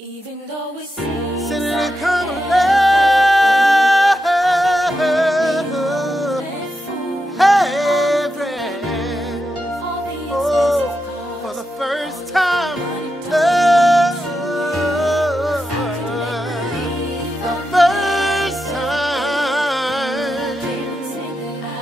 Even though we Senator Kamala. Hey, friend. Oh, for the first time. Oh, the first time.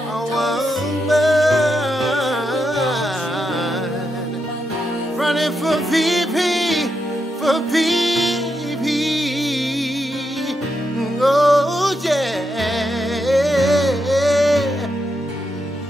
A woman running for VP, for VP.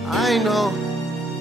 I ain't know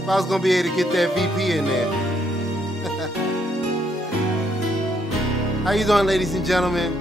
if I was gonna be able to get that VP in there. How you doing, ladies and gentlemen?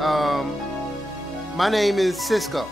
Um, my name is Sisqó,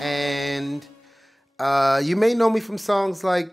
and uh, you may know me from songs like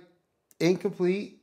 "Incomplete"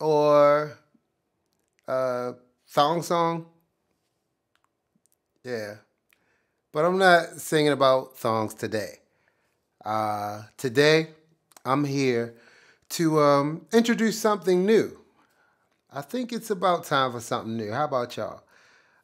or uh, "Thong Song." Yeah, but I'm not singing about songs today. Uh, today, I'm here to um, introduce something new. I think it's about time for something new. How about y'all?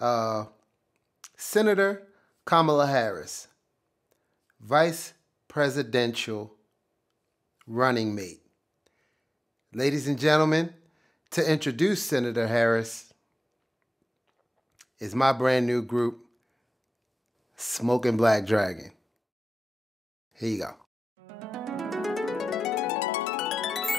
Uh, Senator Kamala Harris, Vice Presidential running mate. Ladies and gentlemen, to introduce Senator Harris is my brand new group, Smoke N Black Dragon. Here you go.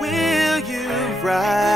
Will you ride?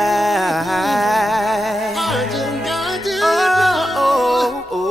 Oh, oh, oh.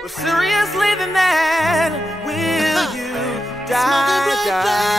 Well, seriously, that, will you die, die?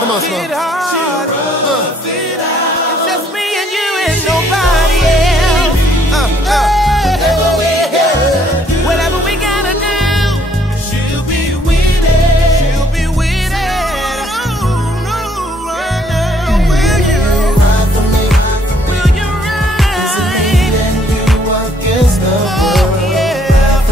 Come on, Smoke.